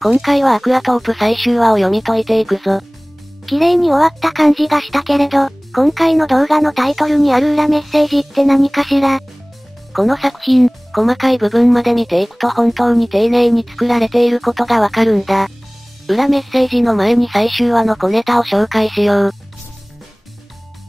今回はアクアトープ最終話を読み解いていくぞ。綺麗に終わった感じがしたけれど、今回の動画のタイトルにある裏メッセージって何かしら？この作品、細かい部分まで見ていくと本当に丁寧に作られていることがわかるんだ。裏メッセージの前に最終話の小ネタを紹介しよう。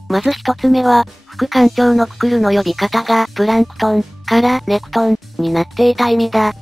まず一つ目は、副艦長のククルの呼び方がプランクトンからネクトンになっていた意味だ。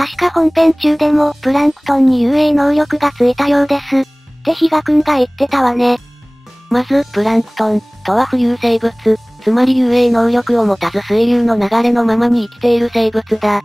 確か本編中でもプランクトンに遊泳能力がついたようです。って比嘉くんが言ってたわね。まず、プランクトンとは浮遊生物、つまり遊泳能力を持たず水流の流れのままに生きている生物だ。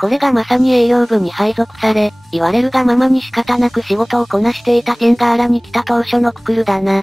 これがまさに栄養部に配属され、言われるがままに仕方なく仕事をこなしていたテンガーラに来た当初のククルだな。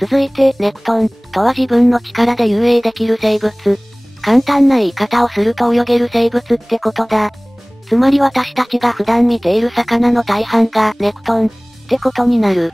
続いて、ネクトンとは自分の力で遊泳できる生物。簡単な言い方をすると泳げる生物ってことだ。つまり私たちが普段見ている魚の大半がネクトンってことになる。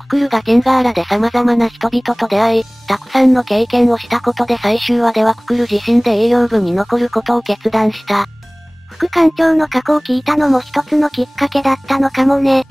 ククルがテンガーラで様々な人々と出会い、たくさんの経験をしたことで最終話ではククル自身で栄養部に残ることを決断した。副艦長の過去を聞いたのも一つのきっかけだったのかもね。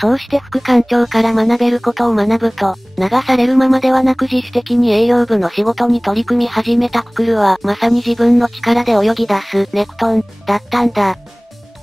そうして副艦長から学べることを学ぶと、流されるままではなく自主的に営業部の仕事に取り組み始めたククルは、まさに自分の力で泳ぎ出すネクトン、だったんだ。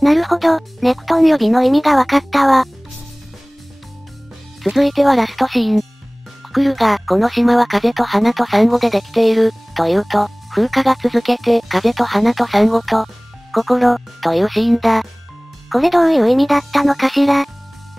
なるほど、ネクトン呼びの意味がわかったわ。続いてはラストシーン。ククルが、この島は風と花とサンゴでできている、と言うと、風化が続けて、風と花とサンゴと、心、というシーンだ。これどういう意味だったのかしら？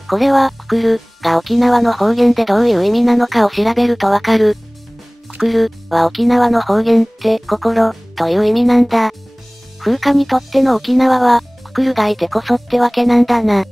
これは、くくる、が沖縄の方言でどういう意味なのかを調べるとわかる。くくる、は沖縄の方言って、心、という意味なんだ。風花にとっての沖縄は、くくるがいてこそってわけなんだな。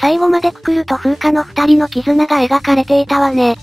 最後までくくると風花の二人の絆が描かれていたわね。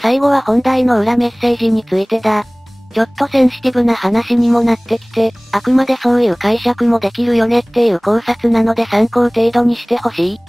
最後は本題の裏メッセージについてだ。ちょっとセンシティブな話にもなってきて、あくまでそういう解釈もできるよねっていう考察なので参考程度にしてほしい。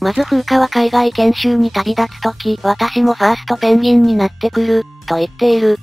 まず風花は海外研修に旅立つとき、私もファーストペンギンになってくる、と言っている。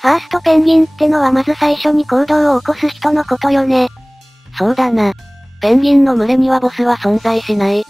ファーストペンギンってのはまず最初に行動を起こす人のことよね。そうだな。ペンギンの群れにはボスは存在しない。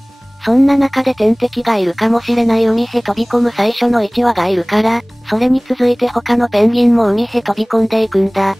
そんな中で天敵がいるかもしれない海へ飛び込む最初の1羽がいるから、それに続いて他のペンギンも海へ飛び込んでいくんだ。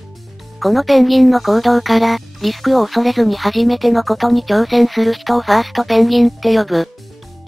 このペンギンの行動から、リスクを恐れずに初めてのことに挑戦する人をファーストペンギンって呼ぶ。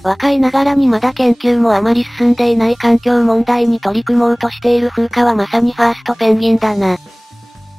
若いながらにまだ研究もあまり進んでいない環境問題に取り組もうとしている風花はまさにファーストペンギンだな。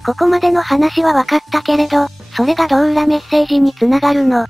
ここまでの話は分かったけれど、それがどう裏メッセージに繋がるの？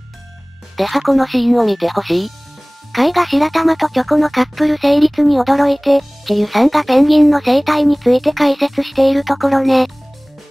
ではこのシーンを見てほしい。貝が白玉とチョコのカップル成立に驚いて、ちゆさんがペンギンの生態について解説しているところね。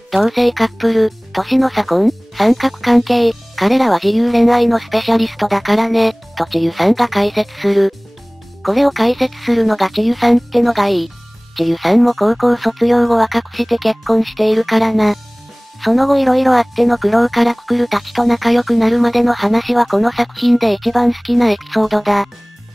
同性カップル、年の差婚、三角関係、彼らは自由恋愛のスペシャリストだからね、とちゆさんが解説する。これを解説するのがちゆさんってのがいい。ちゆさんも高校卒業後若くして結婚しているからな。その後色々あっての苦労からククルたちと仲良くなるまでの話はこの作品で一番好きなエピソードだ。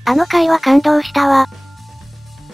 あの回は感動したわ。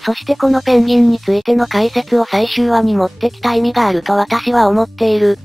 そしてこのペンギンについての解説を最終話に持ってきた意味があると私は思っている。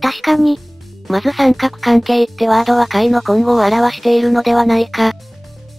確かに。まず三角関係ってワードは貝の今後を表しているのではないか。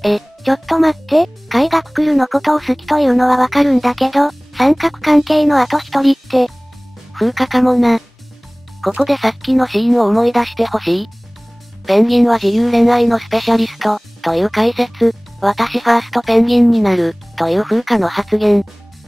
え、ちょっと待って、貝がククルのことを好きというのはわかるんだけど、三角関係の後一人って、風化かもな。ここでさっきのシーンを思い出してほしい。ペンギンは自由恋愛のスペシャリスト、という解説。私ファーストペンギンになる、という風化の発言。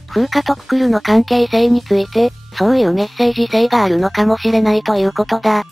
風化とククルの関係性について、そういうメッセージ性があるのかもしれないということだ。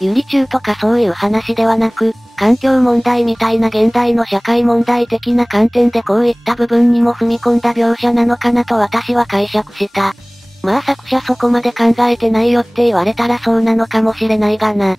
ユリ中とかそういう話ではなく、環境問題みたいな現代の社会問題的な観点でこういった部分にも踏み込んだ描写なのかなと私は解釈した。まあ作者そこまで考えてないよって言われたらそうなのかもしれないがな。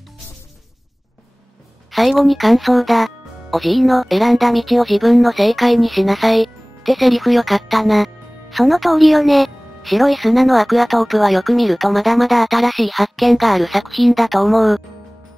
最後に感想だ。おじいの選んだ道を自分の正解にしなさい。ってセリフよかったな。その通りよね。白い砂のアクアトープはよく見るとまだまだ新しい発見がある作品だと思う。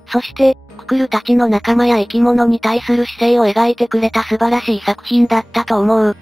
そして、ククルたちの仲間や生き物に対する姿勢を描いてくれた素晴らしい作品だったと思う。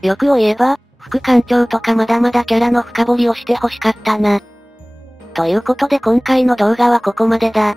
欲を言えば、副艦長とかまだまだキャラの深掘りをして欲しかったな。ということで今回の動画はここまでだ。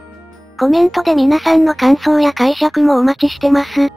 コメントで皆さんの感想や解釈もお待ちしてます。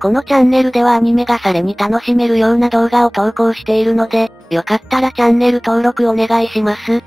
このチャンネルではアニメがされに楽しめるような動画を投稿しているので、よかったらチャンネル登録お願いします。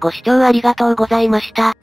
ご視聴ありがとうございました。